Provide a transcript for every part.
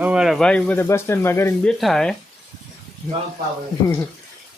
અમારા ભાઈ બધા બસ સ્ટેન્ડમાં કરીને બેઠા હે.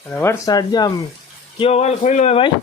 અને વરસાદ જામ કેવો વાલ ખોલ્યો હે ભાઈ?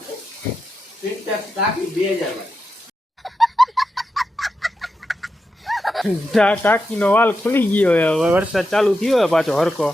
ટાંકીનો વાલ ખુલી ગયો હવે વરસાદ ચાલુ થયો હોય પાછો હરકો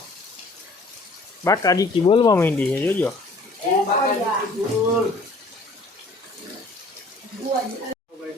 બાકા દીકી બોલવા માંડી છે જોજો.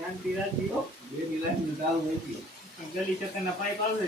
શાંતિ રાખી હો. ગલી ચક્કરના પાઇપ આવશે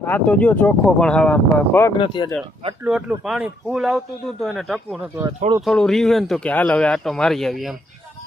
આ તો જો ચોખ્ખો પણ હવા પગ નથી એટલે આટલું આટલું પાણી ફૂલ આવતું હતું તો એને ટકવું નતું. હવે થોડું થોડું રહ્યું ને તો કે હાલ હવે આટો મારી આવી એમ.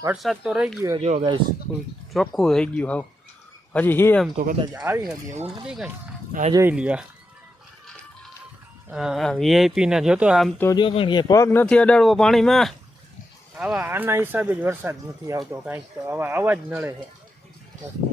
વરસાદ તો રહી ગયો જો ગાઈસ. ચોખ્ખું થઈ ગયું હવે. હજી હી એમ તો કદાચ આવી શકે એવું નથી કાંઈ. આ જોઈ લ્યો હા વીઆઈપી ના જોતો આમ તો જો પણ કે પગ નથી અડાડવો પાણીમાં. આવા આના હિસાબે જ વરસાદ નથી આવતો કાંઈક તો આવા આવા જ નળે છે.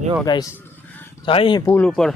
જો ગાઈશ જાય પુલ ઉપર.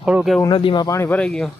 થોડુંક એવું નદીમાં પાણી ભરાઈ ગયું.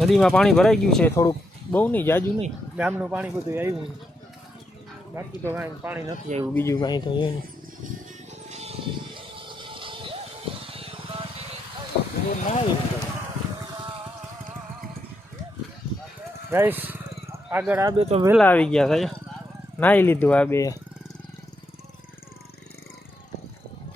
નદીમાં પાણી ભરાઈ ગયું છે થોડુંક. બહુ નહીં, જાજુ નહીં. ગામનું પાણી બધું આવ્યું. બાકી તો કાંઈ પાણી નથી આવ્યું બીજું કાંઈ તો છે ગાઈસ, આગળ આ બે તો વહેલા આવી ગયા સાહેબ નાહી લીધું આ બે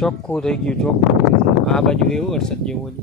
ચોખ્ખું થઈ ગયું, ચોખ્ખું. આ બાજુ એવું વરસાદ જેવું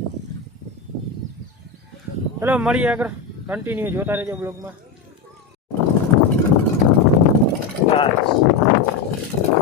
ચલો, મળીએ આગળ. કન્ટિન્યુ જોતા રહેજો બ્લોગમાં.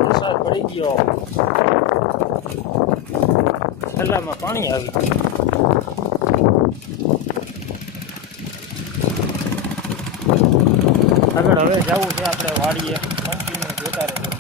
વરસાદ પડી ગયો. છેલ્લામાં પાણી આવ્યું આગળ હવે જવું છે આપણે વાડીએ. કન્ટિન્યુ જોતા રહેજો.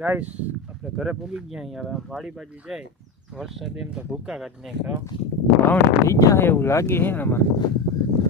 ગાઈસ, આપણે ઘરે પૂગી ગયા અહીંયા હવે આમ વાડી બાજુ જાય. વરસાદ એમ તો ભૂકા કાઢી નાખ્યો વાવણી થઈ જાય એવું લાગે છે આમાં.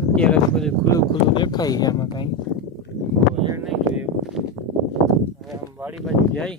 અત્યારે તો બધું ખુલ્લું ખુલ્લું દેખાય છે આમાં કાંઈ. એ નહીં જોયું હવે આમ વાડી બાજુ જાય.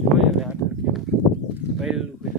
જોઈએ હવે આગળ કેવું પહેલું કે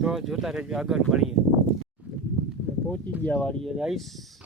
તો જોતા રહેજો, આગળ મળીએ. આપણે પહોંચી ગયા વાડીએ, ગાઈસ.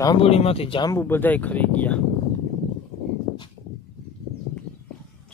જાંબુડીમાંથી જાંબુ બધાય ખરી ગયા.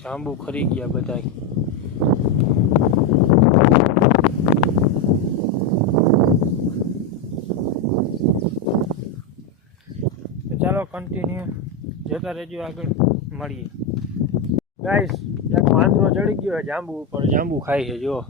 જાંબુ ખરી ગયા બધાય. ચાલો કન્ટિન્યુ જતા રહેજો આગળ. મળીએ. ગાઈસ એક વાંદરો ચડી ગયો જાંબુ ઉપર. જાંબુ ખાય છે જો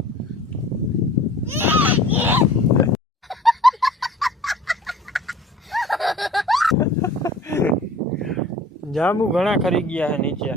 જાંબુ ઘણા ખરી ગયા છે નીચે.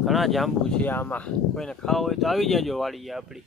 ઘણા જાંબુ છે આમાં. કોઈને ખાવ હોય તો આવી જાજો વાડીએ આપણી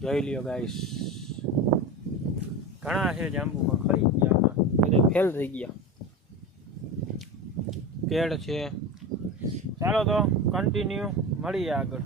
જોઈ લ્યો ગાઈસ ઘણા છે જાંબુમાં ખરી ગયા બધા ફેલ થઈ ગયા. પેડ છે. ચાલો તો કન્ટિન્યુ મળીએ આગળ.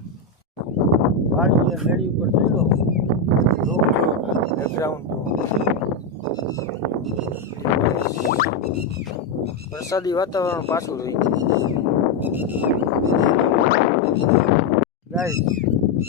વાડીએ મેળી ઉપર ચડ્યો. બેકગ્રાઉન્ડ વરસાદી વાતાવરણ પાછું રહી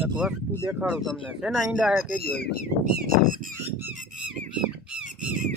એક વસ્તુ દેખાડું તમને. શેના ઈંડા હે કેજો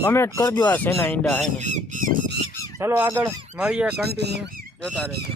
કમેન્ટ કરજો આ શેના ઈંડા હે ચલો આગળ, મળીએ કન્ટિન્યુ જોતા રહેજો.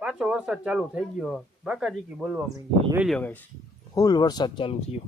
પાછો વરસાદ ચાલુ થઈ ગયો. બાકાજી કી બોલવા માંગી જોઈ લ્યો ગાઈસ ફૂલ વરસાદ ચાલુ થયો.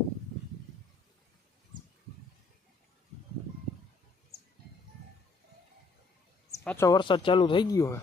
પાછો વરસાદ ચાલુ થઈ ગયો હવે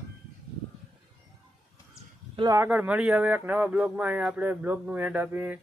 ચલો આગળ મળીએ હવે એક નવા બ્લોગમાં. આપણે બ્લોગનું એન્ડ આપીએ.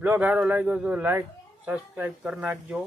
બ્લોગ સારો લાગ્યો તો લાઈક સબસ્ક્રાઈબ કરી નાખજો.